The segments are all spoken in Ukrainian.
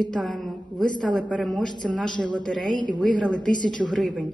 Вітаємо! Ви стали переможцем нашої лотереї і виграли тисячу гривень.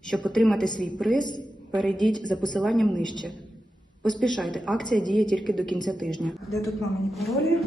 Щоб отримати свій приз, перейдіть за посиланням нижче. Поспішайте, акція діє тільки до кінця тижня. Де тут мамині паролі?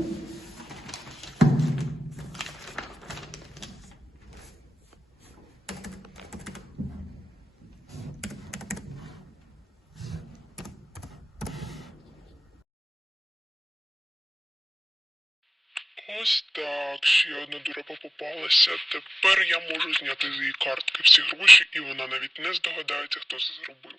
Ось так, ще одна дурепа попалася. Тепер я можу зняти з її картки всі гроші, і вона навіть не здогадається, хто це зробив.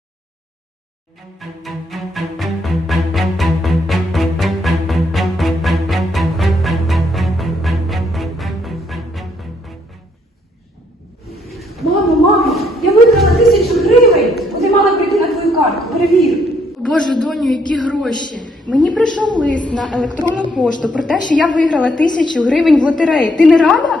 Мамо, мамо, я виграла тисячу гривень. Вони мали прийти на твою карту. Перевір. Боже, доню, які гроші. Мені прийшов лист на електронну пошту про те, що я виграла тисячу гривень в лотереї. Ти не рада?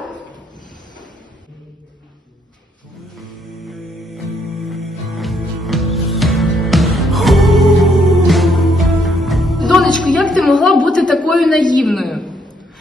Донечко, як ти могла бути такою наївною?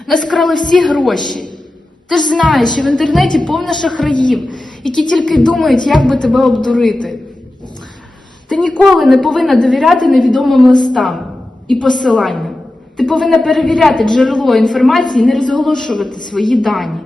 Нас крали всі гроші. Ти ж знаєш, що в інтернеті повно шахраїв, які тільки думають, як би тебе обдурити. Ти ніколи не повинна довіряти невідомим листам і посиланням. Ти повинна перевіряти джерело інформації і не розголошувати свої дані.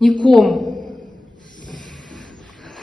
Нікому.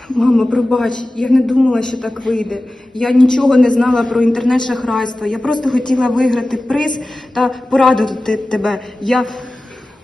Мамо, пробач, я не думала, що так вийде. Я нічого не знала про інтернет-шахрайство. Я просто хотіла виграти приз та порадити тебе. Я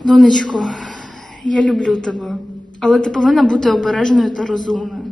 Донечко, я люблю тебе, але ти повинна бути обережною та розумною.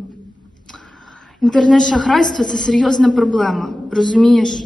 Інтернет-шахрайство це серйозна проблема, розумієш,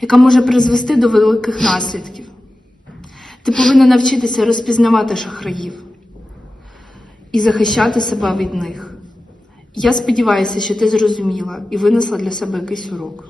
яка може призвести до великих наслідків. Ти повинна навчитися розпізнавати шахраїв і захищати себе від них. Я сподіваюся, що ти зрозуміла і винесла для себе якийсь урок.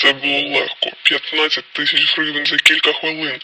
Це було легко. 15 тисяч гривень за кілька хвилин.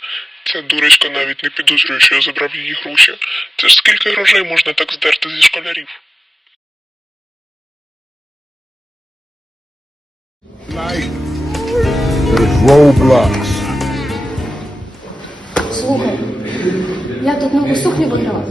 Ця дурочка навіть не підозрює, що я забрав її гроші. Це ж скільки грошей можна так здерти зі школярів? Слухай, я тут нову сукню виграла.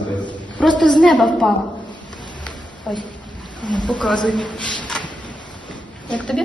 Просто з неба впала. Ой, показуй. як тобі?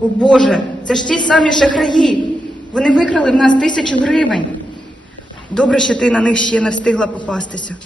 О Боже, це ж ті самі шахраї. Вони викрали в нас тисячу гривень. Добре, що ти на них ще не встигла попастися.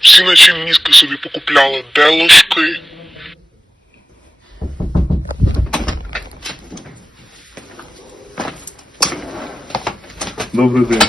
Всі наші мізки собі покупляли. Де ложки? Добрий день.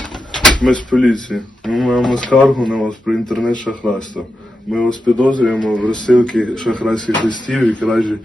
Ми з поліції. Ми маємо скаргу на вас про інтернет-шахрайство. Ми вас підозрюємо в розсилці шахрайських листів і кражі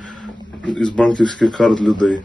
із банківських карт людей.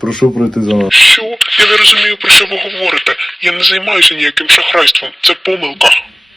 Прошу пройти за нас. Що? Я не розумію, про що ви говорите. Я не займаюся ніяким шахрайством. Це помилка.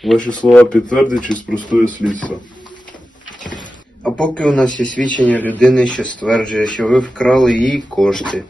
Ваші слова підтвердять чи спростує слідство. А поки у нас є свідчення людини, що стверджує, що ви вкрали її кошти.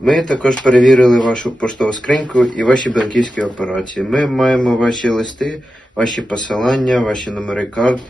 Ми також перевірили вашу поштову скриньку і ваші банківські операції. Ми маємо ваші листи, ваші посилання, ваші номери карт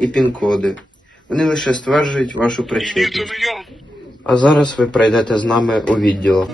і пін-коди. Вони лише стверджують вашу Ні, причетність. А зараз ви прийдете з нами у відділок.